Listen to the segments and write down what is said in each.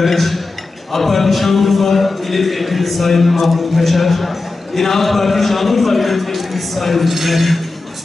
Güveç, AK Parti Şanlıurfa Milletvekili Sayın Mahmut Kaçar, yine AK Parti Şanlıurfa Milletvekili Sayın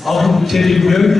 Mahmut Kerim Gök,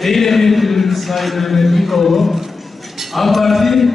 Eyle Milletvekili Sayın Mehmet Mikoğlu, AK Parti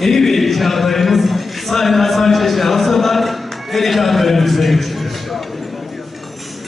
Eyüp İlçe adayımız Sayın Hasan Çeşe Hasan'dan delikanlılarımızla görüşürüz.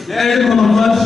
Değerli konuklar,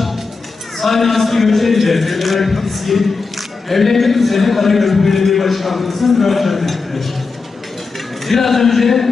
Sayın Aslı Göçer ile Devlet Bilgisi, Devlet Bilgisi'nin Karagöz Belediye Başkanlığı'nın görüşmektedir. Biraz önce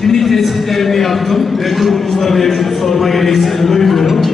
kimlik tespitlerini yaptım ve grubumuzda mevcut sorma gereksinim duymuyorum.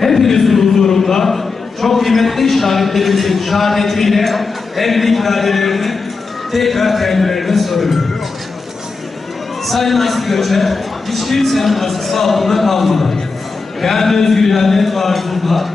Hepinizin huzurunda çok kıymetli şahitlerimizin şehadetiyle evlilik iradelerini tekrar kendilerine soruyorum. Sayın Aslı Göçer, hiç kimsenin baskısı altında kalmadı. Kendi özgür ihanet varzında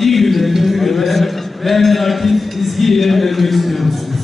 iyi günleri, kötü günleri ve menakit izgiyle vermek istiyor musunuz?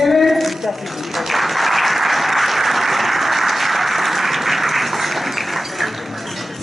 Evet.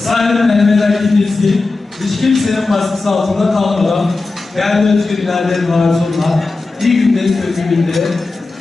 Sayın Mehmet Akif İzgi, hiç kimsenin baskısı altında kalmadan kendi özgür iradelerini arzunla iyi günleri, kötü günleri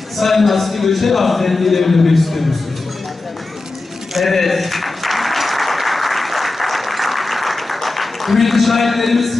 Sayın Aslı Göçer affediyle vermek istiyor musunuz? Evet. Kıymetli şahitlerimiz,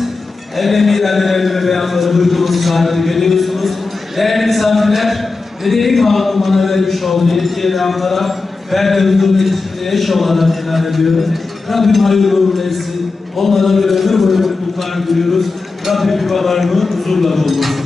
evlenme iradelerini ve beyanları duyduğumuz şahitlik ediyorsunuz. Değerli misafirler, Medeniyet Kanunu bana vermiş olduğu yetkiye ve anlara ben de huzur ve eş olarak ilan ediyorum. Rabbim hayırlı uğurlu etsin. Onlara bir ömür boyu mutluluklar diliyoruz. Rabbim yuvalarını huzurla doldursun.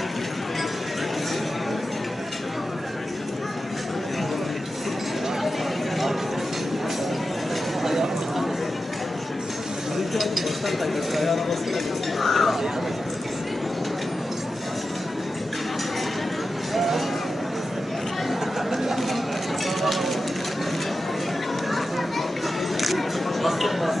basketball.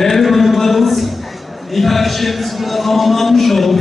Değerli konuklarımız, nikah işlemimiz burada tamamlanmış olup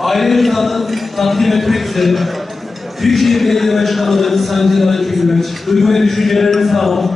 aile rızanı takdim etmek üzere Büyükşehir Belediye adayı Sayın Celal Gülmeç, duygu ve düşüncelerinizi alalım.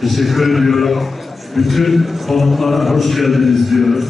Teşekkür ediyorum. Bütün konuklara hoş geldiniz diyoruz.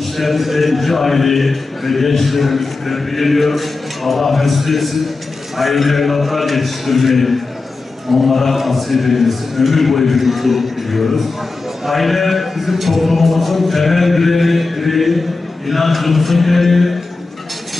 İşlerinize iki aileyi ve gençlerimizi tebrik ediyorum. Allah mesut etsin. Hayırlı evlatlar yetiştirmeyi onlara nasip. Ömür boyu bir mutluluk diliyoruz. Aile bizim toplumumuzun temel direği, direği inancımızın direği,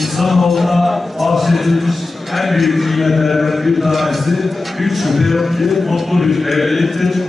İnsanoğluna bahsedilmiş en büyük nimetlerden bir tanesi güç şüphe yok ki mutlu bir evliliktir.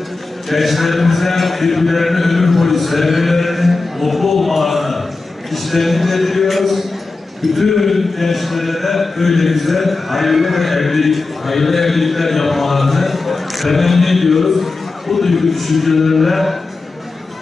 Gençlerimize birbirlerini ömür boyu sevmelerini, mutlu olmalarını işlerini diliyoruz. Bütün gençlere de öyle güzel hayırlı evlilik, hayırlı evlilikler yapmalarını temenni ediyoruz. Bu duygu düşüncelerle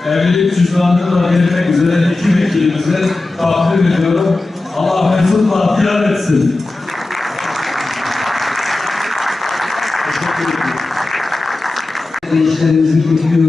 evlilik cüzdanını da vermek üzere iki vekilimize takdim ediyorum. Allah mesut bahtiyar etsin. Gençlerimizi kutluyorum,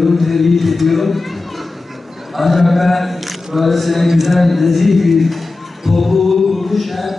kurmuşken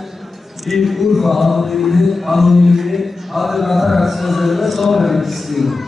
bir Urfa anonimini, anonimini hatırlatarak sözlerime son vermek istiyorum.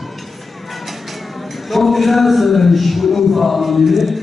Çok güzel söylemiş bu Urfa anonimi.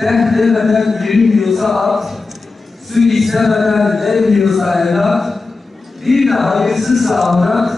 Denk demeden yürümüyorsa at, su istemeden vermiyorsa evlat, bir de hayırsızsa avrat,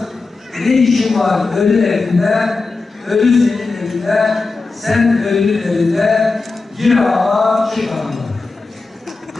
ne işin var ölü evinde, ölü senin evinde, sen ölünün evinde, gir ağla çık ağla.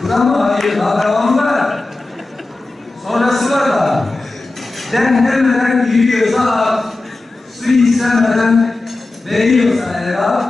Buna mı hayır? Daha devam var. Sonrası var da. Denlemeden yürüyorsa at, su istemeden veriyorsa evlat,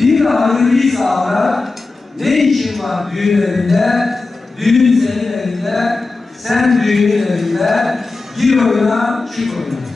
bir de hayırlıysa avrat, ne işin var düğün evinde, düğün senin evinde, sen düğünün evinde, gir oyuna, çık oyuna.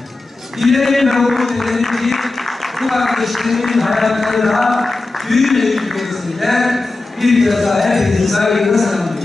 Dileğim ve umut edelim ki bu kardeşlerimin hayatlarına büyük etkilesiyle bir kez daha saygıyla selamlıyorum.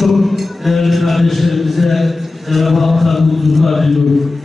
Çok değerli kardeşlerimize Cenab-ı Hak'tan mutluluklar diliyorum.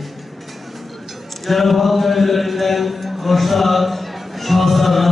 Cenab-ı Hak ailelerinden başta şahslarına,